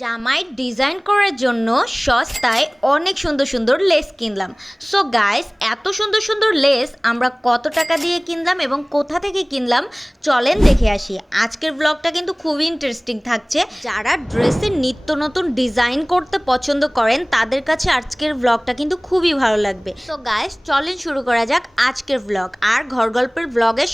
জামাই ডিজাইন করার জন্য সস্তায় অনেক সুন্দর সুন্দর লেস কিনলাম। সো গাইস এত সুন্দর সুন্দর লেস আমরা কত টাকা দিয়ে কিনলাম এবং কোথা থেকে কিনলাম? চলেন দেখে আসি। আজকের ব্লগটা কিন্তু খুবই ইন্টারেস্টিং থাকছে। যারা ড্রেসের নিত্য নতুন ডিজাইন করতে পছন্দ করেন, তাদের কাছে আজকের ব্লগটা কিন্তু খুবই ভালো লাগবে। সো গাইস চলেন শুরু করা যাক আজকের ব্লগ আর ঘর গল্পের ব্লগে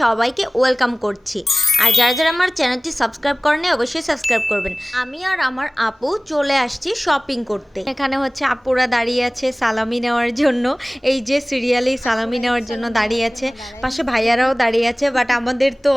সবাইকে ওয়েলকাম করছি। আর যারা যারা আমার চ্যানেলটি সাবস্ক্রাইব করেন, অবশ্যই সাবস্ক্রাইব করবেন। আমি আর আমার আপু চলে আসছি শপিং করতে। এখানে হচ্ছে আপুরা দাঁড়িয়ে আছে সালামি নেওয়ার জন্য। এই যে সিরিয়ালি সালামি নেওয়ার জন্য দাঁড়িয়ে আছে। পাশে ভাইয়ারাও দাঁড়িয়ে আছে বাট আমাদের তো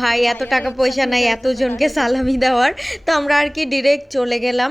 ভাই এত টাকা পয়সা নাই, এতজনকে সালামি দেওয়ার। তো আমরা আর কি ডিরেক্ট চলে গেলাম।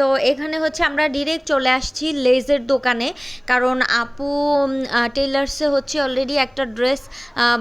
তো এখানে হচ্ছে আমরা ডিরেক্ট চলে আসছি লেজের দোকানে। কারণ আপু টেলার্সে হচ্ছে অলরেডি একটা ড্রেস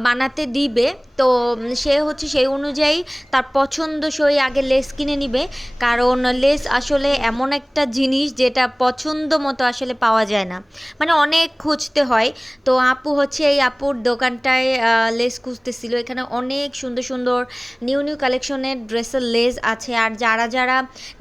বানাতে দিবে। তো সে হচ্ছে সেই অনুযায়ী তার পছন্দসই আগে লেস কিনে নিবে। কারণ লেস আসলে এমন একটা জিনিস যেটা পছন্দ মতো আসলে পাওয়া যায় না। মানে অনেক খুঁজতে হয়। তো আপু হচ্ছে এই আপুর দোকানটায় লেস খুঁজতেছিল। এখানে অনেক সুন্দর সুন্দর নিউ নিউ কালেকশনের ড্রেসের লেস আছে। আর যারা যারা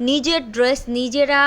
নিজের ড্রেস নিজেরা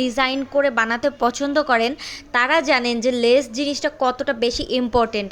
ডিজাইন করে বানাতে পছন্দ করেন, তারা জানেন যে লেস জিনিসটা কতটা বেশি ইম্পর্টেন্ট।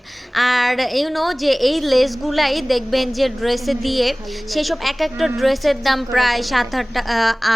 আর ইউনো যে এই লেসগুলাই দেখবেন যে ড্রেসে দিয়ে সেসব এক একটা ড্রেসের দাম প্রায় সাত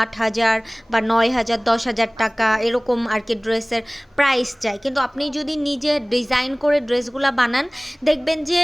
আট হাজার বা নয় হাজার, দশ হাজার টাকা এরকম আর কি ড্রেসের প্রাইস চাই। কিন্তু আপনি যদি নিজে ডিজাইন করে ড্রেসগুলো বানান, দেখবেন যে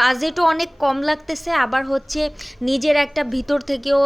বাজেটও অনেক কম লাগতেছে। আবার হচ্ছে নিজের একটা ভিতর থেকেও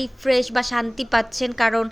রিফ্রেশ বা শান্তি পাচ্ছেন। কারণ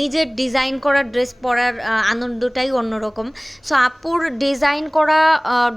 নিজের ডিজাইন করা ড্রেস পরার আনন্দটাই অন্যরকম। সো আপুর ডিজাইন করা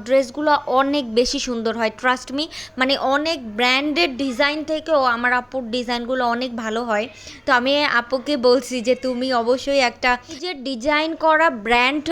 ড্রেসগুলো অনেক বেশি সুন্দর হয়। ট্রাস্ট মি মানে অনেক ব্র্যান্ডেড ডিজাইন থেকেও আমার আপুর ডিজাইনগুলো অনেক ভালো হয়। তো আমি আপুকে বলছি যে তুমি অবশ্যই একটা নিজের ডিজাইন করা ব্র্যান্ড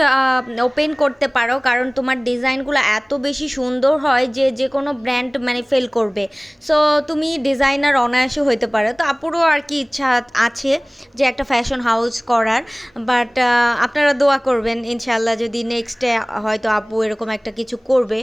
ওপেন করতে পারো। কারণ তোমার ডিজাইনগুলো এত বেশি সুন্দর হয় যে যে কোনো ব্র্যান্ড মানে ফেল করবে। সো তুমি ডিজাইনার অনায়াসে হইতে পারো। তো আপুরও আর কি ইচ্ছা আছে যে একটা ফ্যাশন হাউস করার। বাট আপনারা দোয়া করবেন ইনশাল্লাহ যদি নেক্সটে হয়তো আপু এরকম একটা কিছু করবে।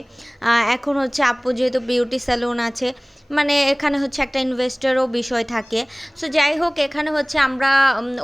এখন হচ্ছে আপু যেহেতু বিউটি স্যালুন আছে। মানে এখানে হচ্ছে একটা ইনভেস্টারও বিষয় থাকে। সো যাই হোক, এখানে হচ্ছে আমরা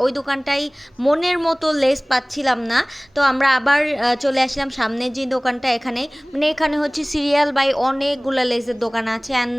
ওই দোকানটাই মনের মতো লেস পাচ্ছিলাম না। তো আমরা আবার চলে আসলাম সামনে যে দোকানটা এখানে। মানে এখানে হচ্ছে সিরিয়াল বাই অনেকগুলো লেসের দোকান আছে। অ্যান্ড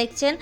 দেখছেন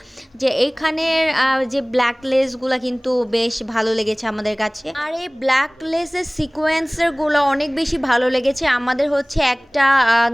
যে এইখানের যে ব্ল্যাক লেসগুলো কিন্তু বেশ ভালো লেগেছে আমাদের কাছে। আর এই ব্ল্যাক লেসের সিকোয়েন্সারগুলো অনেক বেশি ভালো লেগেছে। আমাদের হচ্ছে একটা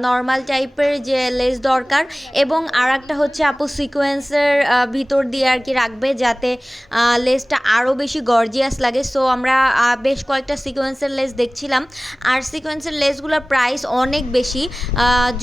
নর্মাল টাইপের যে লেস দরকার। এবং আর একটা হচ্ছে আপু সিকোয়েন্সের ভিতর দিয়ে আর কি রাখবে যাতে লেসটা আরও বেশি গর্জিয়াস লাগে। সো আমরা বেশ কয়েকটা সিকোয়েন্সের লেস দেখছিলাম। আর সিকোয়েন্সের লেসগুলোর প্রাইস অনেক বেশি।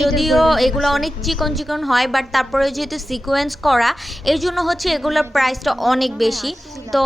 যদিও এগুলো অনেক চিকন চিকন হয় বাট তারপরে যেহেতু সিকোয়েন্স করা এই জন্য হচ্ছে এগুলোর প্রাইসটা অনেক বেশি। তো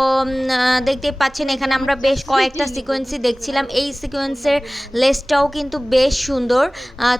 দেখতে পাচ্ছেন এখানে আমরা বেশ কয়েকটা সিকোয়েন্সই দেখছিলাম। এই সিকোয়েন্সের লেসটাও কিন্তু বেশ সুন্দর।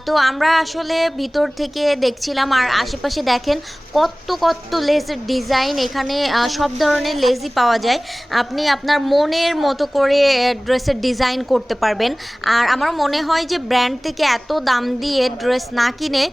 তো আমরা আসলে ভিতর থেকে দেখছিলাম আর আশেপাশে দেখেন কত কত লেসের ডিজাইন এখানে সব ধরনের লেসই পাওয়া যায়। আপনি আপনার মনের মতো করে ড্রেসের ডিজাইন করতে পারবেন। আর আমার মনে হয় যে ব্র্যান্ড থেকে এত দাম দিয়ে ড্রেস না কিনে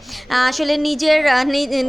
আসলে নিজের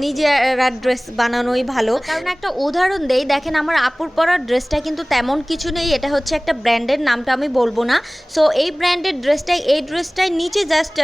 নিজেরা ড্রেস বানানোই ভালো। কারণ একটা উদাহরণ দেই, দেখেন আমার আপুর পরা ড্রেসটা কিন্তু তেমন কিছু নেই, এটা হচ্ছে একটা ব্র্যান্ডের নামটা আমি বলব না। সো এই ব্র্যান্ডের ড্রেসটাই এই ড্রেসটাই নিচে জাস্ট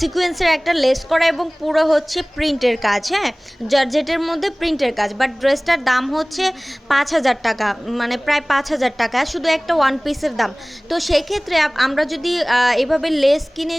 সিকোয়েন্সের একটা লেস করা এবং পুরো হচ্ছে প্রিন্টের কাজ হ্যাঁ? জর্জেটের মধ্যে প্রিন্টের কাজ বাট ড্রেসটার দাম হচ্ছে পাঁচ হাজার টাকা মানে প্রায় পাঁচ হাজার টাকা, শুধু একটা ওয়ান পিসের দাম। তো সেক্ষেত্রে আমরা যদি এভাবে লেস কিনে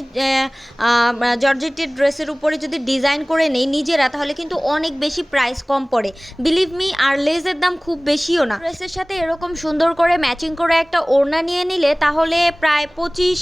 জর্জেটের ড্রেসের উপরে যদি ডিজাইন করে নেই নিজেরা, তাহলে কিন্তু অনেক বেশি প্রাইস কম পড়ে। বিলিভ মি আর লেসের দাম খুব বেশিও না। সাথে এরকম সুন্দর করে ম্যাচিং করে একটা ওড়না নিয়ে নিলে তাহলে প্রায় পঁচিশ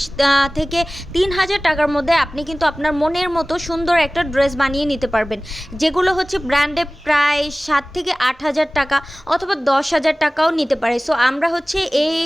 থেকে তিন হাজার টাকার মধ্যে আপনি কিন্তু আপনার মনের মতো সুন্দর একটা ড্রেস বানিয়ে নিতে পারবেন। যেগুলো হচ্ছে ব্র্যান্ডে প্রায় সাত থেকে আট হাজার টাকা অথবা দশ হাজার টাকাও নিতে পারে। সো আমরা হচ্ছে এই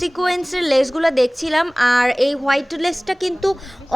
সিকোয়েন্সের লেসগুলো দেখছিলাম আর এই হোয়াইট লেসটা কিন্তু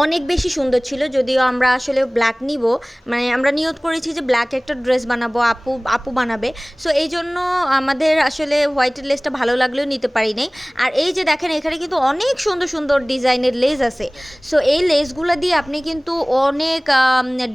অনেক বেশি সুন্দর ছিল। যদিও আমরা আসলে ব্ল্যাক নিব মানে আমরা নিয়ত করেছি যে ব্ল্যাক একটা ড্রেস বানাবো, আপু আপু বানাবে। সো এই জন্য আমাদের আসলে আসলে হোয়াইটের লেসটা ভালো লাগলেও নিতে পারি নাই। আর এই যে দেখেন, এখানে কিন্তু অনেক সুন্দর সুন্দর ডিজাইনের লেস আছে। সো এই লেসগুলো দিয়ে আপনি কিন্তু অনেক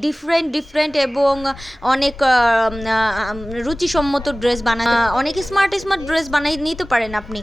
ডিফারেন্ট ডিফারেন্ট এবং অনেক রুচিসম্মত ড্রেস বানা অনেক স্মার্ট স্মার্ট ড্রেস বানাই নিতে পারেন আপনি।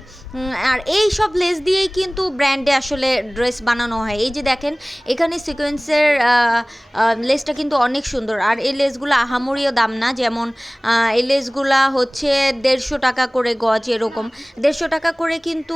আর এই সব লেস দিয়েই কিন্তু ব্র্যান্ডে আসলে ড্রেস বানানো হয়। এই যে দেখেন, এখানে সিকোয়েন্সের লেসটা কিন্তু অনেক সুন্দর। আর এই লেসগুলো আহামরিও দাম না। যেমন এই লেসগুলা হচ্ছে দেড়শো টাকা গজ এরকম। দেড়শো টাকা করে কিন্তু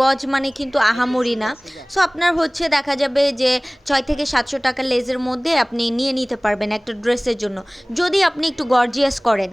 গজ মানে কিন্তু আহামরি না। সো আপনার হচ্ছে দেখা যাবে যে, ছয় থেকে সাতশো টাকা লেজের মধ্যে আপনি নিয়ে নিতে পারবেন একটা ড্রেসের জন্য। যদি আপনি একটু গর্জিয়াস করেন।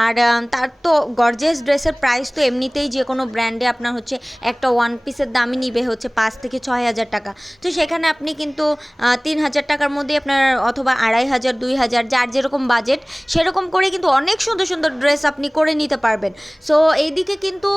আর তার তো গর্জিয়াস ড্রেসের প্রাইস তো এমনিতেই যে কোনো ব্র্যান্ডে আপনার হচ্ছে একটা ওয়ান পিসের দামই নিবে হচ্ছে পাঁচ থেকে ছয় হাজার টাকা। তো সেখানে আপনি কিন্তু তিন হাজার টাকার মধ্যে আপনার অথবা আড়াই হাজার, দুই হাজার, যার যেরকম বাজেট সেরকম করে কিন্তু অনেক সুন্দর সুন্দর ড্রেস আপনি করে নিতে পারবেন। সো এইদিকে কিন্তু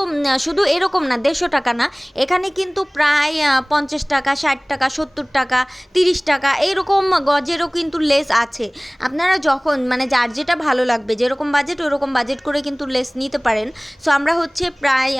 শুধু এরকম না দেড়শো টাকা না এখানে কিন্তু প্রায় পঞ্চাশ টাকা ষাট টাকা সত্তর টাকা তিরিশ টাকা এইরকম গজেরও কিন্তু লেস আছে। আপনারা যখন মানে যার যেটা ভালো লাগবে যেরকম বাজেট ওরকম বাজেট করে কিন্তু লেস নিতে পারেন। সো আমরা হচ্ছে প্রায়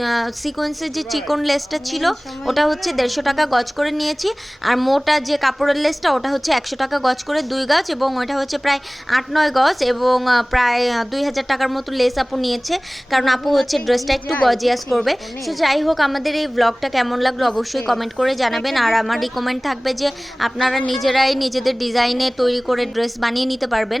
সিকোয়েন্সের যে চিকন লেসটা ছিল ওটা হচ্ছে দেড়শো টাকা গজ করে নিয়েছি। আর মোটা যে কাপড়ের লেসটা ওটা হচ্ছে একশো টাকা গজ করে দুই গজ এবং ওটা হচ্ছে প্রায় আট নয় গজ এবং প্রায় দুই হাজার টাকার মতো লেস আপু নিয়েছে। কারণ আপু হচ্ছে ড্রেসটা একটু গজিয়াস করবে। সো যাই হোক, আমাদের এই ব্লগটা কেমন লাগল অবশ্যই কমেন্ট করে জানাবেন। আর আমার রিকমেন্ড থাকবে যে আপনারা নিজেরাই নিজেদের ডিজাইনে তৈরি করে ড্রেস বানিয়ে নিতে পারবেন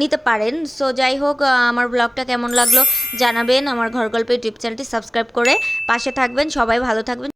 নিতে পারেন। সো যাই হোক আমার ব্লগটা কেমন লাগল জানাবেন। আমার ঘর গল্পের ইউটিউব চ্যানেলটি সাবস্ক্রাইব করে পাশে থাকবেন। সবাই ভালো থাকবেন।